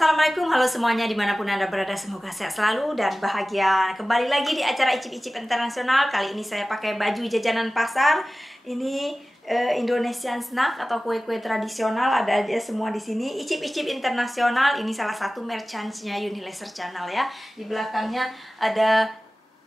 Assalamualaikum, halo semuanya di mana pun anda berada semoga sehat selalu dan bahagia. Kembali lagi di acara Icip-Icip Internasional. Kali ini saya pakai baju jajanan pasar. Ini uh, Indonesian snack atau kue-kue tradisional ada aja semua di sini. Icip-Icip Internasional ini salah satu merchantnya Unilever Channel ya. Di belakangnya ada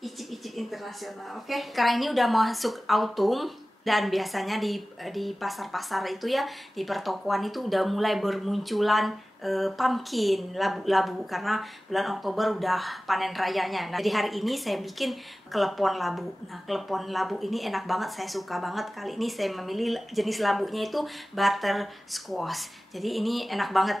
Icip-Icip Internasional oke? Okay? Karena ini udah masuk autumn dan biasanya di di pasar-pasar itu ya di pertokoan itu udah mulai bermunculan uh, pumpkin labu-labu karena bulan Oktober udah panen rayanya. Nah, jadi hari ini saya bikin kelepon labu. Nah, kelepon labu ini enak banget, saya suka banget. Kali ini saya memilih jenis labunya itu butter squash. Jadi ini enak banget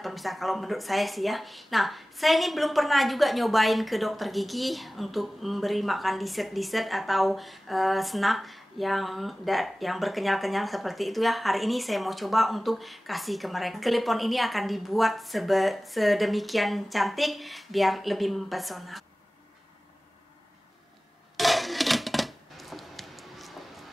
pemirsa kalau menurut saya sih ya. Nah, saya ini belum pernah juga nyobain ke dokter gigi untuk memberi makan dessert-dessert atau uh, snack yang yang berkenyal-kenyal seperti itu ya. Hari ini saya mau coba untuk kasih ke mereka. Klepon ini akan dibuat sebe, sedemikian cantik biar lebih mempesona.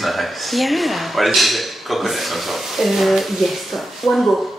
Looks nice. Yeah. Why did you get coconut on top? Uh, yes, one go.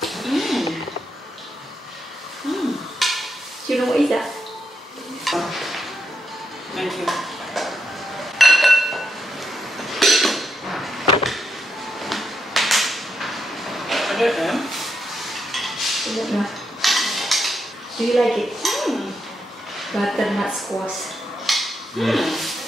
Mm. Mm. You know what is that? Thank you. I don't know. I don't know. Do you like it? Mm. Butternut squash. Mm.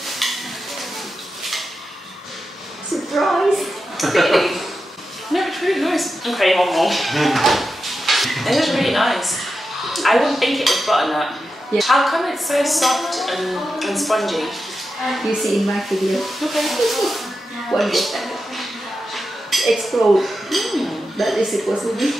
Surprise! Really? no, it's really nice. Okay, one more. it is really nice. I wouldn't think it was butternut. Yeah. How come it's so soft and, and spongy? You see in my video. Okay. One go. Explode. That is supposed to be.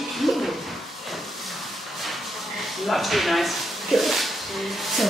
That's really nice. Good. So,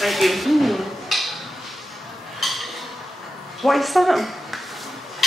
Thank you. What is that?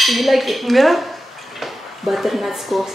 do you like it? Yeah. Butternut squash.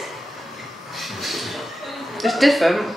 It's different,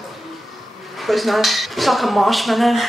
but it's nice. It's like a marshmallow.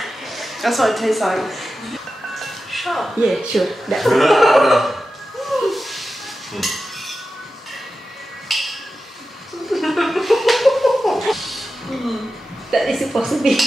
That's what it tastes like. Sure. Yeah, sure. That's hmm. that is supposed to be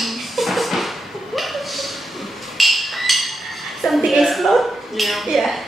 something explode. Yeah. Yeah.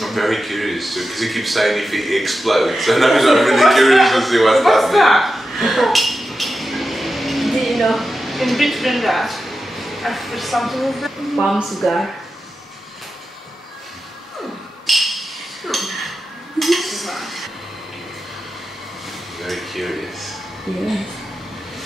I'm very curious because he keeps saying if it explodes. And I'm really curious to see what's, What's happening. that? Do you know In between that, there's something with that. palm sugar? Very curious. Yes.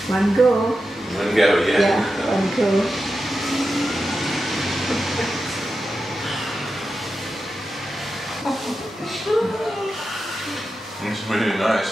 One go. One go, yeah. Yeah, one go. Really nice.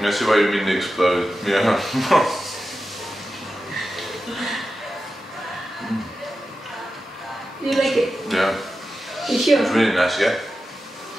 I see why you mean to explode. Yeah. You like it? yeah. You sure? It's really nice, yeah.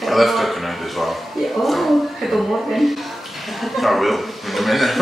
I love coconut as well. Yeah. Oh, have a more then. I will in a minute.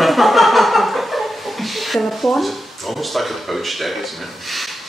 Klepon. Almost like a poached egg, isn't it?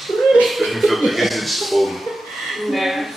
because it's all No.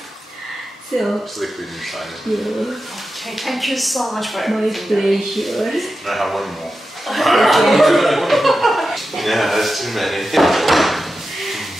So, it's liquid inside. Isn't it? yeah, Okay, thank you so much for my everything. pleasure. I have one more? yeah, that's too many.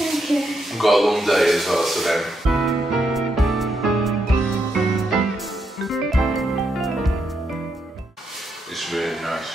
Okay. I've got a long day as well, so then. It's really nice.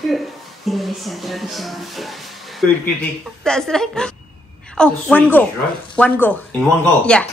Good. Indonesian traditional cake. Food kitty. That's right. Oh, Swedish, one go. Right? One go. In one go? Yeah.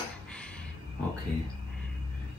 Okay.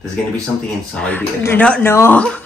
There's going to be something inside it. No, no.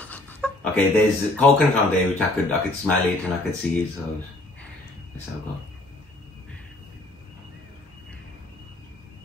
Okay, there's coconut on there, which I could I could smell it and I could see it, so let's have a go.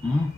Mm.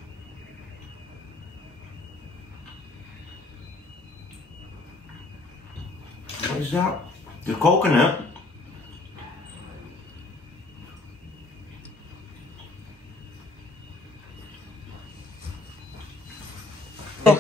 What is that? The coconut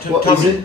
What is it?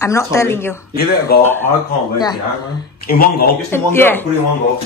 I'm not Sorry. telling you. Give it a go. I can't work Yeah. it out, man. In one go. Just in one Yeah. go. Put it in one go.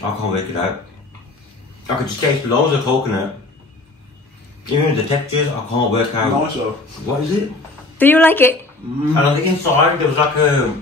I can't work it out. I could just taste loads of coconut. Even the textures, I can't work out. Nice. What is it? Do you like it? Mm. And on the inside, there was like a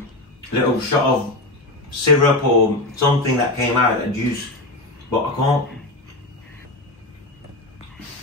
little shot of syrup or something that came out, a juice. But I can't.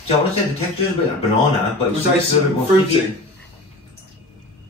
So I want to say the texture is a bit like banana, but it's Was a little bit more fruity? sticky.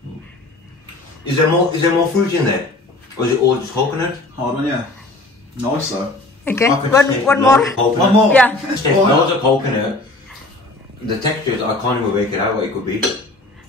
Hmm. Is there more? Is there more fruit in there, or is it all just coconut? Hard one, yeah. Nice though. Okay. One, one more. coconut. One more. Yeah. Taste Well, loads of coconut. The textures, I can't even work it out what it could be.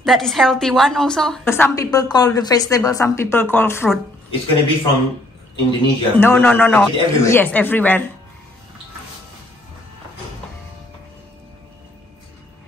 That is healthy one also. Some people call the vegetable, some people call fruit. It's going to be from Indonesia. No, no, no, no. Is everywhere? Yes, everywhere.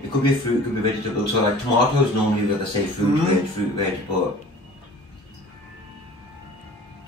It could be fruit, it could be vegetable. So like tomatoes normally we got to say fruit, Mm. veg, fruit, veg, but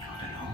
I don't know.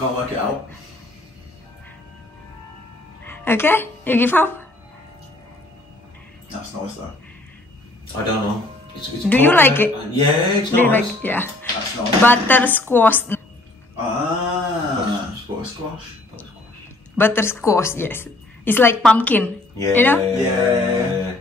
Can't work it out. Okay, you give up. That's nice though. I don't know. It's, it's Do you like it? Uh, Yeah, it's Do you nice. like? Yeah. That's nice. Butter squash. ah. What squash? Butter squash. Yes. It's like pumpkin. Yeah. You know? Yeah.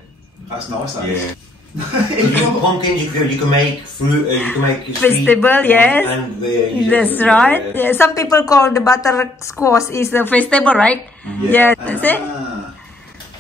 That's nice. That Yeah. is. You- pumpkins, you can, you can make fruit, uh, you can make sweet Vegetable, yes. And the, you That's right. yeah. Yeah, some people call the butter squash is a vegetable, right? Yeah. that's it. Ah.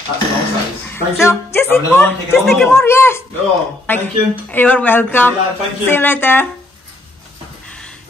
That's nice. Thank So you. just eat more. one, take Just one take more. more. Yes. Oh, Like- thank you. You're welcome. See you later, thank you. See you later.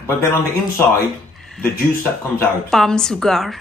But then on the inside, the juice that comes out. Palm sugar.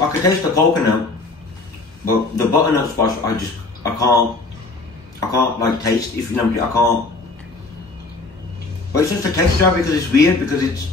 I can taste the coconut, but the butternut squash, I just, I can't, I can't like taste. If you know, what I can't. But it's just a texture because it's weird because it's,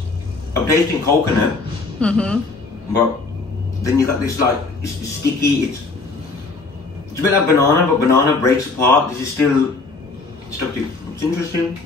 I'm tasting coconut, Mm-hmm. but then you got this like, it's, it's sticky. It's, it's a bit like banana, but banana breaks apart. This is still, stuck to. It's interesting.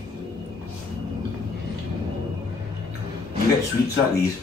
You get sweets like these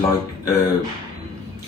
like uh,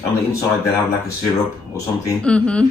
on the inside they'll have like a syrup or something. Mm-hmm.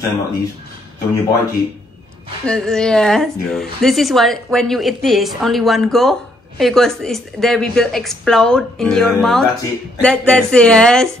Same like these. So when you bite it, Uh, yes. yeah. This is what when you eat this only one go because it's, they will explode in your mouth. that's it. That that's Yes, yes.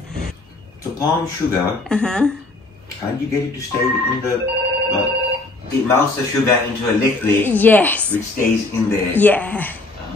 The palm sugar, Uh huh. how do you get it to stay in the like it melts the sugar into a liquid Yes. which stays in there. Yeah.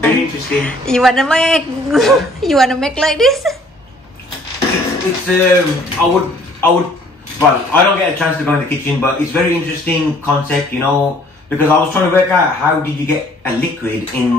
Very interesting. You wanna make? you wanna make like this? It's um I would I would well I don't get a chance to go in the kitchen but it's very interesting concept you know because I was trying to work out how did you get a liquid in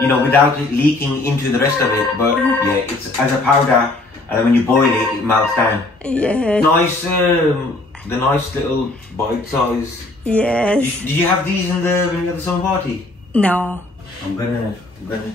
you know without it leaking into the rest of it but yeah it's as a powder and then when you boil it it melts down Yeah. nice um the nice little bite size Yes. did you have these in the when you had the summer party No. I'm gonna I'm gonna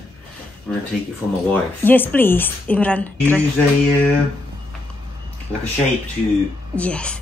I'm gonna take it for my wife Yes, please, Imran. use a uh, like a shape to Yes.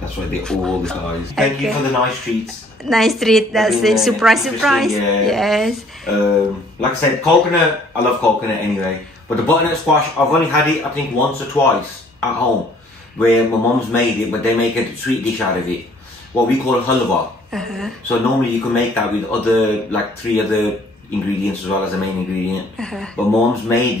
That's why they're all the guys. Thank you for the nice treats. Nice treat. That's it. Surprise, surprise. yeah. Yes. Um, like I said, coconut. I love coconut anyway. But the butternut squash, I've only had it I think once or twice at home, where my mum's made it, but they make a sweet dish out of it. What we call halwa. Uh-huh. So normally you can make that with other like three other ingredients as well as the main ingredient. Uh-huh. But mom's made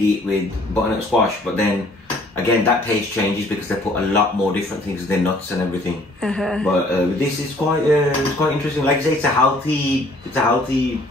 it with butternut squash, but then again that taste changes because they put a lot more different things than nuts and everything. Uh-huh. But uh, this is quite uh, it's quite interesting. Like I say, it's a healthy it's a healthy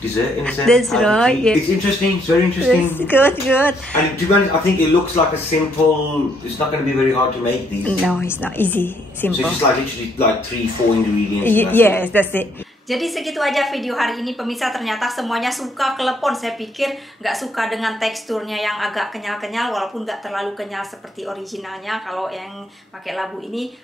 dessert in a sense. That's healthy right, yeah. It's interesting. It's very interesting. That's good, good. And to be honest, I think it looks like a simple. It's not going to be very hard to make these. No, it's not easy. So Simple. it's just like literally like three, four ingredients. Y- that's it. yes, that's it. Jadi segitu aja video hari ini pemirsa ternyata semuanya suka klepon saya pikir nggak suka dengan teksturnya yang agak kenyal-kenyal walaupun nggak terlalu kenyal seperti originalnya kalau yang pakai labu ini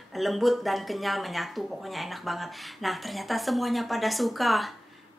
lembut dan kenyal menyatu pokoknya enak banget nah ternyata semuanya pada suka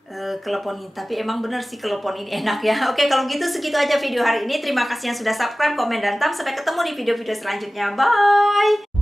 eh, kelepon tapi emang bener sih kelepon ini enak ya. Oke kalau gitu segitu aja video hari ini. Terima kasih yang sudah subscribe komen dan tam sampai ketemu di video-video selanjutnya. Bye